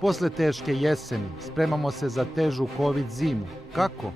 Posle teške jeseni spremamo se za težu COVID zimu. Kako?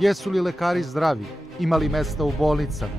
Jesu li lekari zdravi? Imali mesta u bolnicama?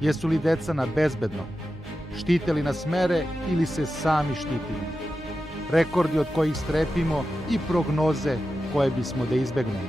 Jesu li deca na bezbedno? Štite li nas mere ili se sami štitimo? Rekordi od kojih strepimo i prognoze koje bismo da izbegnemo.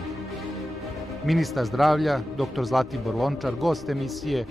Ministar zdravlja, dr. Zlatibor Lončar, gost emisije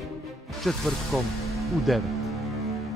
četvrtkom u 9.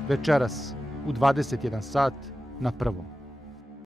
Večeras u 21 sat na prvom.